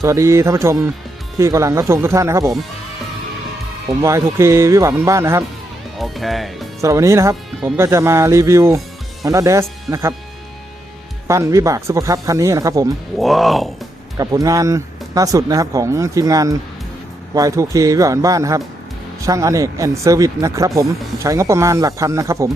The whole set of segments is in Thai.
สวัสดีท่านผู้ชมที่กำลังรับชมทุกท่านนะครับผม ผม Y2K วิบัติบ้านๆนะครับ Okay. สำหรับวันนี้นะครับ ผมก็จะมารีวิว Honda Dash นะครับ ปั้นวิบากซุปเปอร์คัพคันนี้นะครับผม Wow. กับผลงานล่าสุดนะครับของทีมงาน Y2K วิบัติบ้านๆนะครับ ช่างอเนกแอนเซอร์วิสนะครับผมใช้งบประมาณหลักพันนะครับผม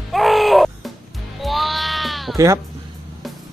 โอเคครับ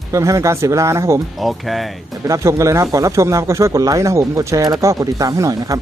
เพื่อไม่ให้เป็นการเสียเวลานะครับผม Okay. เดี๋ยวไปรับชมกันเลยนะครับก่อนรับชมนะครับก็ช่วยกดไลค์นะครับผมกดแชร์แล้วก็กดติดตามให้หน่อยนะครับ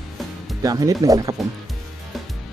กดติดตามให้นิดหนึ่งนะครับผม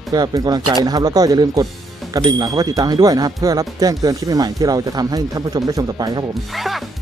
เพื่อเป็นกำลังใจนะครับ แล้วก็อย่าลืมกดกระดิ่งหลังเข้าไปติดตามให้ด้วยนะครับ เพื่อรับแจ้งเตือนคลิปใหม่ๆที่เราจะทำให้ท่านผู้ชมได้ชมต่อไปครับผม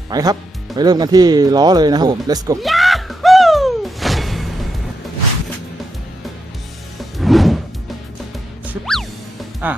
ไปครับ ไปเริ่มกันที่ล้อเลยนะครับผม let's go ชึบอะ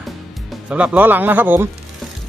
สำหรับล้อหลังนะครับผม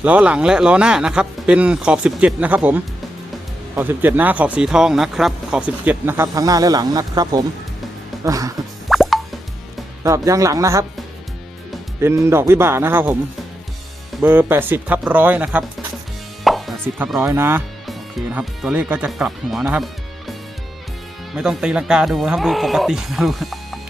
ล้อหลังและล้อหน้านะครับ เป็นขอบ 17 นะครับ ผมขอบ 17นะขอบสีทองนะครับ ขอบ 17 นะครับ ทั้งหน้าและหลังนะครับ ผมสำหรับยางหลังนะครับ เป็นดอกวิบากนะครับ ผม เบอร์ 80ทับร้อยนะครับ80ทับร้อยนะโอเคนะครับ ตัวเลขก็จะกลับหัวนะครับ ไม่ต้องตีลังกาดูนะครับ ดูปกตินะดู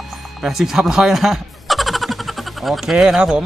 80ทับร้อยนะ โอเคนะครับผม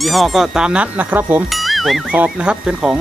ยี่ห้อก็ตามนั้นนะครับ ผมผมขอบนะครับเป็นของ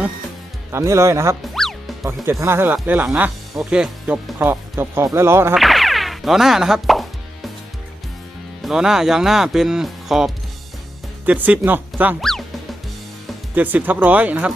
ตามนี้เลยนะครับต่อที่เจ็ดข้างหน้าและหลังนะโอเค จบขอบจบขอบและล้อนะครับล้อหน้านะครับล้อหน้ายางหน้าเป็นขอบ 70เนาะจ้าง70ทับร้อยนะครับ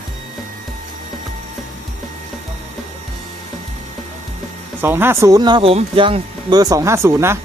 250นะครับผมยางเบอร์ 250 นะ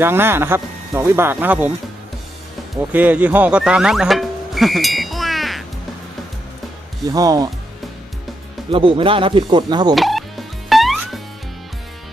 ยางหน้านะครับ ดอกวิบากนะครับผม โอเค ยี่ห้อก็ตามนั้นนะครับ ยี่ห้อ ระบุไม่ได้นะผิดกฎนะครับผม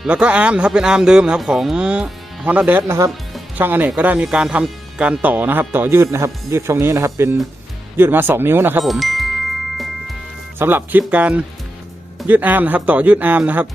แล้วก็อาร์มนะครับเป็นอาร์มเดิมนะครับของ Honda d a s นะครับ ช่างอเนกก็ได้มีการทำการต่อนะครับ ต่อยืดนะครับ ยืดช่องนี้นะครับ เป็นยืดมา 2 นิ้วนะครับ ผมสำหรับคลิปการยืดอาร์มนะครับ ต่อยืดอาร์มนะครับ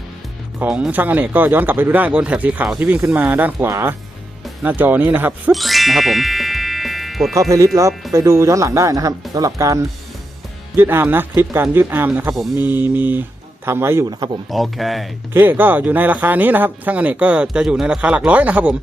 ของช่างอเนกก็ย้อนกลับไปดูได้บนแถบสีขาวที่วิ่งขึ้นมาด้านขวาหน้าจอนี้นะครับฟึบนะครับผม กดเข้าเพลย์ลิสต์แล้วไปดูย้อนหลังได้นะครับสำหรับการยืดอาร์มนะคลิปการยืดอาร์มนะครับผมมีมีทำไว้อยู่นะครับผม Okay. โอเคก็อยู่ในราคานี้นะครับช่างอเนกก็จะอยู่ในราคาหลักร้อยนะครับผม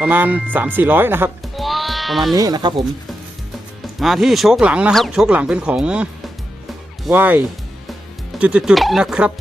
ประมาณ 3 4 0 0 นะครับ ประมาณนี้นะครับผม มาที่โชคหลังนะครับ โชคหลังเป็นของวายจุดๆๆนะครับ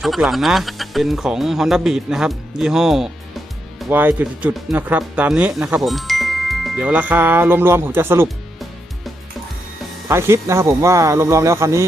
โชคหลังนะ เป็นของ Honda Beat นะครับ ยี่ห้อ Y จุดๆๆนะครับ ตามนี้นะครับผม เดี๋ยวราคารวมๆผมจะสรุป ท้ายคลิปนะครับผมว่ารวมๆแล้วคันนี้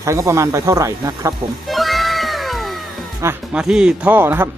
ใช้งบประมาณไปเท่าไหร่นะครับผมอะมาที่ท่อนะครับ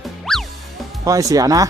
ท่อไอเสียนะ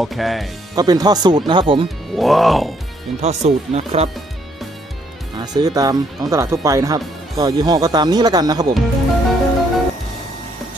Okay. ก็เป็นท่อสูตรนะครับผม Wow. เป็นท่อสูตรนะครับหาซื้อตามท้องตลาดทั่วไปนะครับ ก็ยี่ห้อก็ตามนี้แล้วกันนะครับผม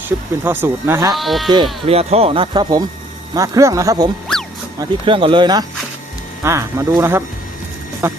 ชุดเป็นท่อสูตรนะฮะโอเคเคลียร์ท่อนะครับผม มาเครื่องนะครับ ผม มาที่เครื่องก่อนเลยนะ อ่า มาดูนะครับอะ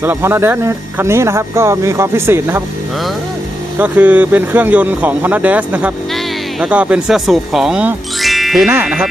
สำหรับ Honda d a s นี่คันนี้นะครับ ก็มีความพิเศษนะครับ ก็คือเป็นเครื่องยนต์ของ Honda d a s นะครับ แล้วก็เป็นเสื้อสูบของเทน่านะครับ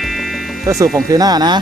เสื้อสูบของเทน่านะ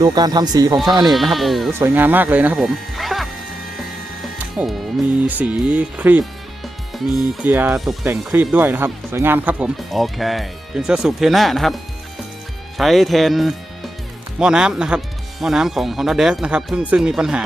ดูการทำสีของช่างอเนกนะครับ โอ้โหสวยงามมากเลยนะครับผม โอ้โหมีสีครีบ มีเกียร์ตกแต่งครีบด้วยนะครับ สวยงามครับผม Okay. เป็นเสื้อสูบเทน่านะครับ ใช้แทนหม้อน้ำนะครับหม้อน้ำของ Honda d a s นะครับซึ่งซึ่งมีปัญหา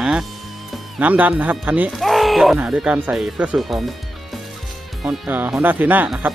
น้ำดันนะครับคันนี้แก้ปัญหาด้วยการใส่เสื้อสูบของ Honda t e n a นะครับ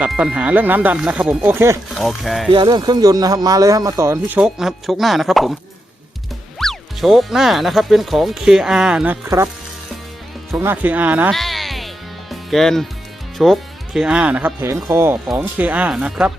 ตัดปัญหาเรื่องน้ำดันนะครับ ผมโอเค Okay. เคลียร์เรื่องเครื่องยนต์นะครับมาเลยครับมาต่อกันที่โชคนะครับโชคหน้านะครับ ผมโชคหน้านะครับเป็นของ KR นะครับโชคหน้า KR นะ แกนโชค KR นะครับแผงคอของ KR นะครับ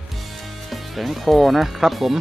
แผงคอนะครับผม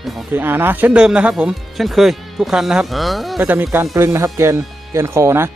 เป็นของ KR นะ เช่นเดิมนะครับผมเช่นเคยทุกคันนะครับ Huh? ก็จะมีการกลึงนะครับแกนแกนคอนะ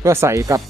เพื่อใส่กับ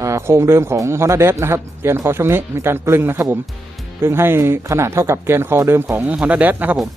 อ่าโครงเดิมของ Honda d a s นะครับแกนคอช่วงนี้มีการกลึงนะครับผมกลึงให้ขนาดเท่ากับแกนคอเดิมของ Honda d a s นะครับผม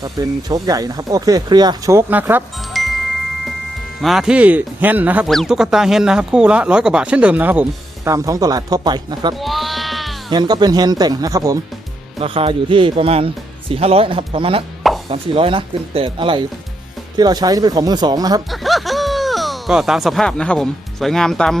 ก็เป็นโชคใหญ่นะครับโอเคเคลียร์โชคนะครับ มาที่เฮนนะครับผมตุ๊กตาเฮนนะครับคู่ละร้อยกว่าบาทเช่นเดิมนะครับผมตามท้องตลาดทั่วไปนะครับเฮนก็เป็นเฮนแต่งนะครับผม ราคาอยู่ที่ประมาณ4ี่ห้าร้อยนะครับ ประมาณนั้นสามสี่ร้อยนะเป็นแต่อะไรที่เราใช้ที่เป็นของมือสองนะครับ ก็ตามสภาพนะครับผมสวยงามตาม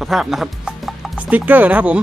สภาพนะครับสติกเกอร์นะครับผม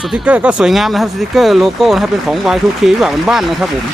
สติกเกอร์ก็สวยงามนะครับสติกเกอร์โลโก้นะครับเป็นของ Y2K แบบบ้านๆนะครับผม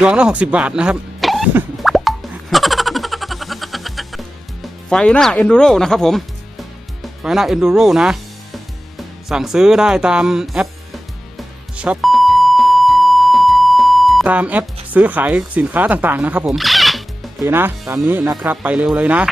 ดวงละ60 บาทนะครับ ไฟหน้า Enduro นะครับผม ไฟหน้า Enduro นะ สั่งซื้อได้ตามแอป ช็อปตามแอปซื้อขายสินค้าต่างๆนะครับผมโอเคนะ ตามนี้นะครับไปเร็วเลยนะ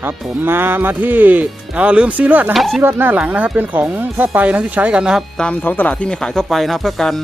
ครับผมมามาที่ลืมซีรวดนะครับซีรวดหน้าหลังนะครับ เป็นของทั่วไปนะที่ใช้กันนะครับ ตามท้องตลาดที่มีขายทั่วไปนะครับ เพื่อการ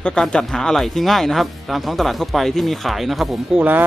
เพื่อการจัดหาอะไหล่ที่ง่ายนะครับ ตามท้องตลาดทั่วไปที่มีขายนะครับ ผมคู่ละ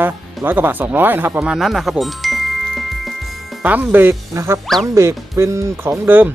ร้อยกว่าบาท200นะครับ ประมาณนั้นนะครับผมปั๊มเบรกนะครับปั๊มเบรกเป็นของเดิม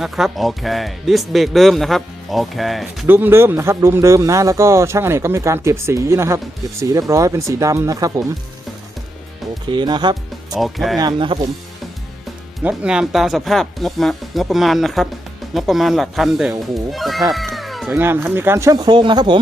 นะครับ Okay. ดิสเบรกเดิมนะครับ Okay. ดุมเดิมนะครับดุมเดิมนะ แล้วก็ช่างอเนกก็มีการเก็บสีนะครับ เก็บสีเรียบร้อยเป็นสีดำนะครับผมโอเคนะครับงดงาม Okay. นะครับผมงดงามตามสภาพงบมางบประมาณนะครับงบประมาณหลักพันแต่โอ้โหสภาพสวยงามครับมีการเชื่อมโครงนะครับผม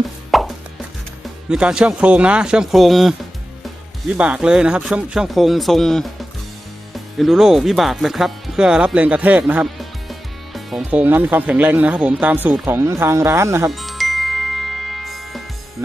มีการเชื่อมโครงนะ เชื่อมโครงวิบากเลยนะครับ เชื่อมเชื่อมโครงทรงเอนดูโรวิบากนะครับ เพื่อรับแรงกระแทกนะครับ ของโครงนะมีความแข็งแรงนะครับ ผมตามสูตรของทางร้านนะครับ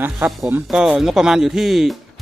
นะครับ ผมก็งบประมาณอยู่ที่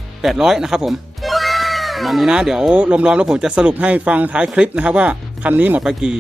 800 นะครับ ผมประมาณนี้นะ เดี๋ยวรวมๆแล้วผมจะสรุปให้ฟังท้ายคลิปนะครับ ว่าคันนี้หมดไปกี่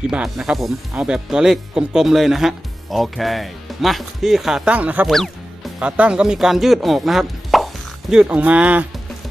กี่บาทนะครับ ผมเอาแบบตัวเลขกลมๆเลยนะฮะ Okay. มาที่ขาตั้งนะครับ ผมขาตั้งก็มีการยืดออกนะครับ ยืดออกมา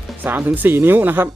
3-4 นิ้วนะครับ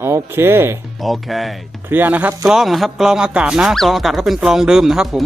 โอเค Okay. เค ลียร์นะครับกล้องนะครับกล้องอากาศนะกล้องอากาศก็เป็นกล้องเดิมนะครับ ผม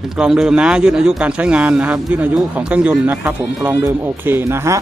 เป็นกล้องเดิมนะ ยืดอายุการใช้งานนะครับ ยืดอายุของเครื่องยนต์นะครับ ผมกล้องเดิมโอเคนะฮะ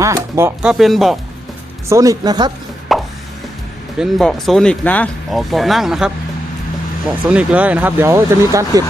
มาเบาะก็เป็นเบาะโซนิกนะครับ เป็นเบาะโซนิกนะโอเคเบาะนั่งนะครับเบาะโซนิกเลยนะครับ เดี๋ยวจะมีการปิด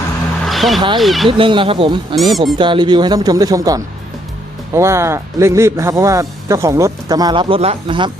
ช่องท้ายอีกนิดนึงนะครับ ผม อันนี้ผมจะรีวิวให้ท่านผู้ชมได้ชมก่อน เพราะว่าเร่งรีบนะครับ เพราะว่าเจ้าของรถจะมารับรถแล้วนะครับ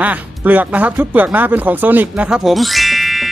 อะเปลือกนะครับชุดเปลือกนะเป็นของโซนิกนะครับผม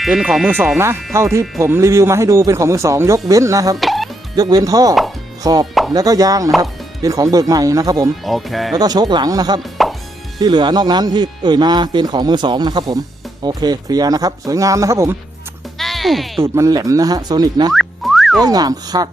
เป็นของมือสองนะ เท่าที่ผมรีวิวมาให้ดูเป็นของมือสองยกเว้นนะครับ ยกเว้นท่อขอบแล้วก็ยางนะครับ เป็นของเบิกใหม่นะครับผม Okay. แล้วก็โชคหลังนะครับ ที่เหลือนอกนั้นที่เอ่ยมาเป็นของมือสองนะครับผมโอเคเคลียร์นะครับ สวยงามนะครับผมโอ้ตูดมันแหลมนะฮะโซนิกนะโอ้ยงามคัก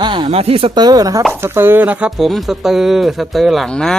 อ่ามาที่สเตอร์นะครับ สเตอร์นะครับ ผมสเตอร์สเตอร์หลังนะ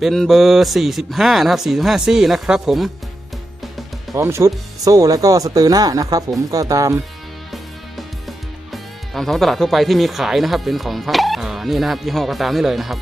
เป็นเบอร์ 45 นะครับ 45 ซี่นะครับผม พร้อมชุดโซ่แล้วก็สเตอร์หน้านะครับผมก็ตาม ตามท้องตลาดทั่วไปที่มีขายนะครับ เป็นของพระอ่านี่นะครับยี่ห้อก็ตามนี่เลยนะครับ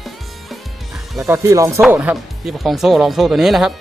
แล้วก็ที่รองโซ่นะครับ ที่ประคองโซ่รองโซ่ตัวนี้นะครับ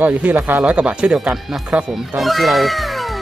ก็อยู่ที่ราคาร้อยกว่าบาทเช่นเดียวกันนะครับผมตามที่เรา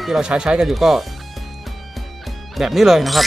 ที่เราใช้ใช้กันอยู่ก็ แบบนี้เลยนะครับ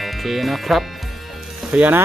โอเคนะครับเคลียร์นะ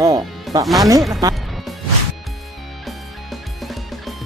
ก็ ประมาณนี้นะครับ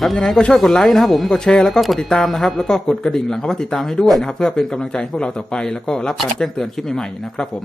ครับยังไงก็ช่วยกดไลค์นะครับผมกดแชร์แล้วก็กดติดตามนะครับแล้วก็กดกระดิ่งหลังคำว่าติดตามให้ด้วยนะครับเพื่อเป็นกำลังใจให้พวกเราต่อไป แล้วก็รับการแจ้งเตือนคลิปใหม่ๆนะครับผม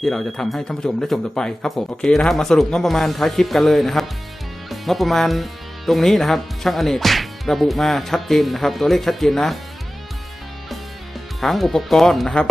ที่เราจะทำให้ท่านผู้ชมได้ชมต่อไปครับผมโอเคนะครับมาสรุปงบประมาณท้ายคลิปกันเลยนะครับงบประมาณตรงนี้นะครับ ช่างอเนกระบุมาชัดเจนนะครับ ตัวเลขชัดเจนนะทั้งอุปกรณ์นะครับ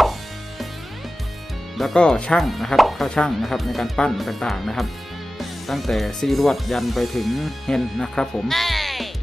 แล้วก็ช่างนะครับค่าช่างนะครับในการปั้นต่างๆนะครับ ตั้งแต่ซีรวดยันไปถึงเฮนนะครับผม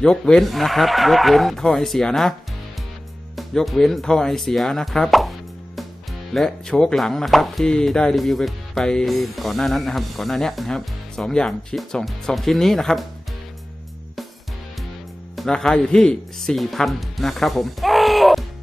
ยกเว้นนะครับ ยกเว้นท่อไอเสียนะ ยกเว้นท่อไอเสียนะครับ และโชคหลังนะครับที่ได้รีวิวไปไปก่อนหน้านั้นนะครับ ก่อนหน้าเนี้ยนะครับสองอย่างชิ้นสองสองชิ้นนี้นะครับ ราคาอยู่ที่ 4,000 นะครับผม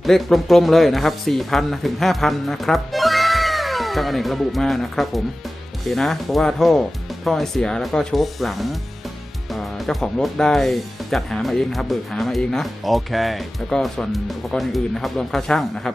เลขกลมๆเลยนะครับ 4,000 ถึง 5,000 นะครับช่างอเนกระบุมานะครับผม โอเคนะ เพราะว่าท่อ ท่อไอเสียแล้วก็โชคหลังเอ่อเจ้าของรถได้จัดหามาเองนะครับเบิกหามาเองนะ Okay. แล้วก็ส่วนอุปกรณ์อื่นๆนะครับรวมค่าช่างนะครับ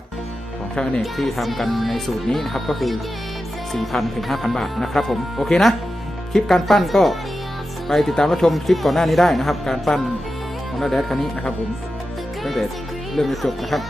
ของช่างอเนกที่ทำกันในสูตรนี้นะครับก็คือ 4,000ถึง5,000 บาทนะครับผมโอเคนะ คลิปการปั้นก็ไปติดตามรับชมคลิปก่อนหน้านี้ได้นะครับ การปั้นของนาแดดคันนี้นะครับผมตั้งแต่เริ่มจนจบนะครับ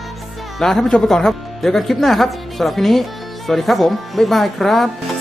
ลาท่านผู้ชมไปก่อนครับเจอกันคลิปหน้าครับสำหรับคลิปนี้ สวัสดีครับผมบ๊ายบายครับ